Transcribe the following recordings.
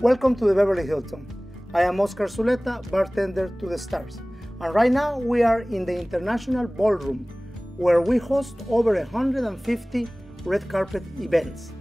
Welcome to the Beverly Hilton. I am Oscar Zuleta, bartender to the stars. And right now we are in the International Ballroom, where we host over 150 red carpet events.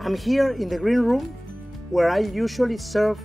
I'm here in the green room, where I usually serve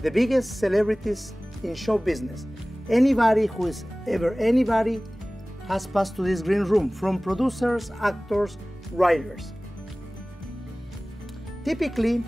the biggest celebrities in show business. Anybody who is ever anybody has passed to this green room, from producers, actors, writers. Typically,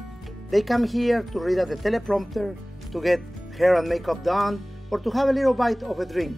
they come here to read at the teleprompter, to get hair and makeup done, or to have a little bite of a drink.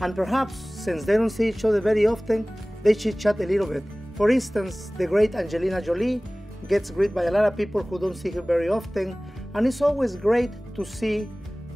And perhaps, since they don't see each other very often, they chit chat a little bit. For instance, the great Angelina Jolie gets greeted by a lot of people who don't see her very often, and it's always great to see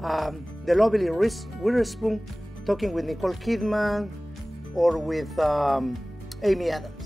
um, the lovely Reese Witherspoon talking with Nicole Kidman or with um, Amy Adams.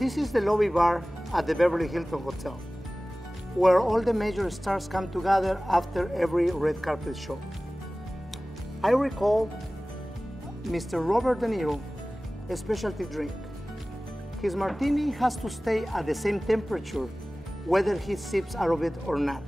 This is the lobby bar at the Beverly Hilton Hotel, where all the major stars come together after every red carpet show. I recall Mr. Robert De Niro, a specialty drink. His martini has to stay at the same temperature whether he sips out of it or not.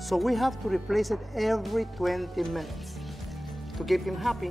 So we have to replace it every 20 minutes to keep him happy.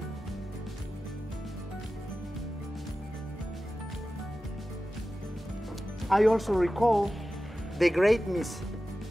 I also recall the great Miss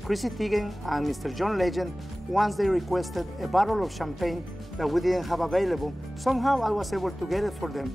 Chrissy Teigen and Mr. John Legend once they requested a bottle of champagne that we didn't have available. Somehow I was able to get it for them.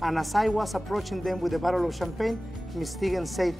And as I was approaching them with a bottle of champagne, Miss Teigen said,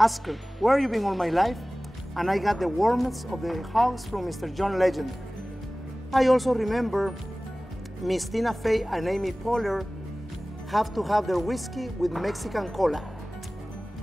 Oscar, where have you been all my life? And I got the warmth of the house from Mr. John Legend. I also remember Miss Tina Fey and Amy Poehler have to have their whiskey with Mexican cola.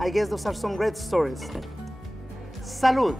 I guess those are some great stories. Salud.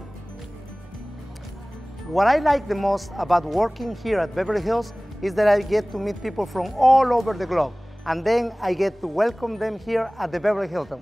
What I like the most about working here at Beverly Hills is that I get to meet people from all over the globe, and then I get to welcome them here at the Beverly Hilton.